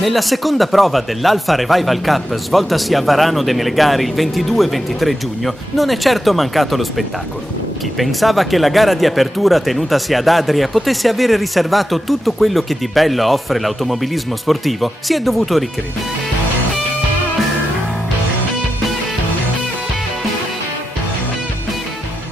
Nella seconda prova dell'Alfa Revival Cup svoltasi a Varano de Melegari il 22 e 23 giugno non è certo mancato lo spettacolo. Chi pensava che la gara di apertura tenutasi ad Adria potesse avere riservato tutto quello che di bello offre l'automobilismo sportivo si è dovuto ricredere.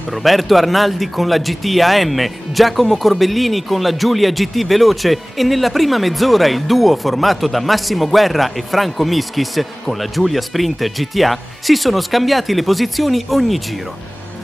Roberto Arnaldi con la GT AM, Giacomo Corbellini con la Giulia GT Veloce e nella prima mezz'ora il duo formato da Massimo Guerra e Franco Mischis con la Giulia Sprint GTA si sono scambiati le posizioni ogni giro.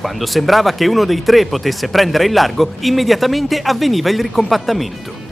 Quando sembrava che uno dei tre potesse prendere il largo, immediatamente avveniva il ricompattamento.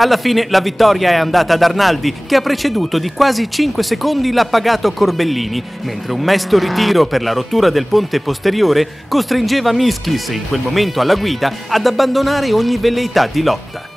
Alla fine la vittoria è andata ad Arnaldi, che ha preceduto di quasi 5 secondi l'appagato Corbellini, mentre un mesto ritiro per la rottura del ponte posteriore costringeva Mischis, in quel momento alla guida, ad abbandonare ogni velleità di lotta.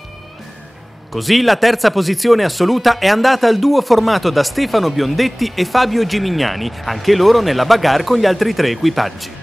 Così la terza posizione assoluta è andata al duo formato da Stefano Biondetti e Fabio Gimignani, anche loro nella bagarre con gli altri tre equipaggi.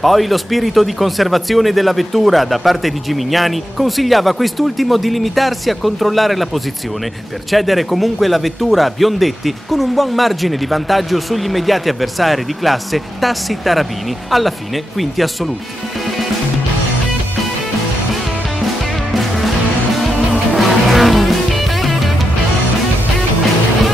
Poi lo spirito di conservazione della vettura da parte di Gimignani consigliava a quest'ultimo di limitarsi a controllare la posizione per cedere comunque la vettura a Biondetti con un buon margine di vantaggio sugli immediati avversari di classe Tassi Tarabini, alla fine quinti assoluti.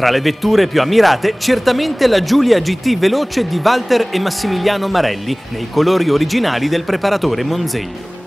Tra le vetture più ammirate, certamente la Giulia GT veloce di Walter e Massimiliano Marelli, nei colori originali del preparatore Monzeglio.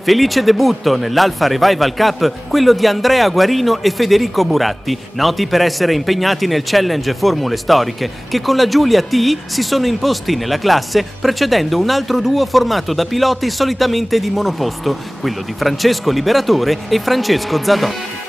Felice debutto nell'Alfa Revival Cup quello di Andrea Guarino e Federico Buratti, noti per essere impegnati nel challenge Formule Storiche, che con la Giulia T si sono imposti nella classe precedendo un altro duo formato da piloti solitamente di monoposto, quello di Francesco Liberatore e Francesco Zadotti.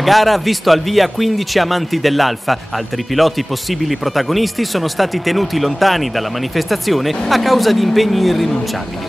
La gara ha visto al via 15 amanti dell'Alfa, altri piloti possibili protagonisti sono stati tenuti lontani dalla manifestazione a causa di impegni irrinunciabili.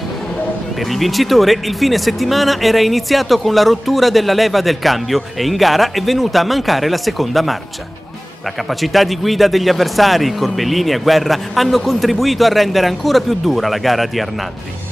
Per il vincitore il fine settimana era iniziato con la rottura della leva del cambio e in gara è venuta a mancare la seconda marcia. La capacità di guida degli avversari, Corbellini e Guerra, hanno contribuito a rendere ancora più dura la gara di Arnaldi.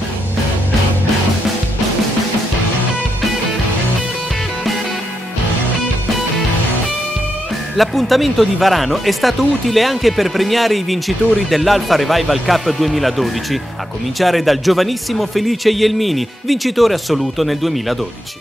L'appuntamento di Varano è stato utile anche per premiare i vincitori dell'Alfa Revival Cup 2012, a cominciare dal giovanissimo Felice Ielmini, vincitore assoluto nel 2012.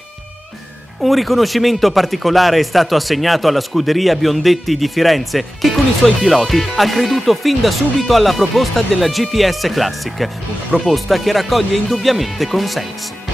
Un riconoscimento particolare è stato assegnato alla scuderia Biondetti di Firenze, che con i suoi piloti ha creduto fin da subito alla proposta della GPS Classic, una proposta che raccoglie indubbiamente consensi.